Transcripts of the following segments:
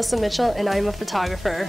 Melissa Mitchell and I'm a photographer.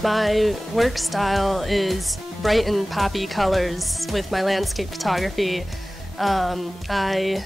My work style is bright and poppy colors with my landscape photography. Um, I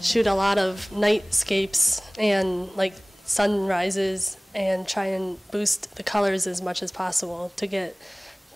shoot a lot of nightscapes and like sunrises and try and boost the colors as much as possible to get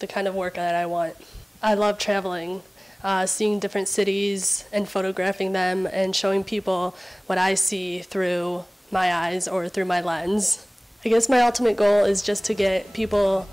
the kind of work that I want. I love traveling, uh, seeing different cities and photographing them and showing people what I see through my eyes or through my lens. I guess my ultimate goal is just to get people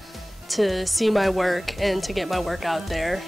to see my work and to get my work out there.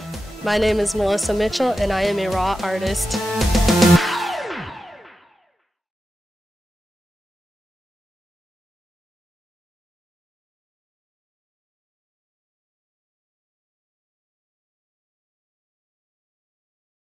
My name is Melissa Mitchell and I am a raw artist.